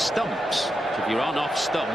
stumps. If you're on off stump,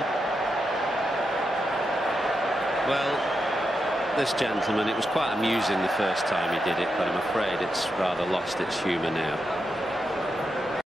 well, this gentleman, it was quite amusing the first time he did it, but I'm afraid it's rather lost its humour now.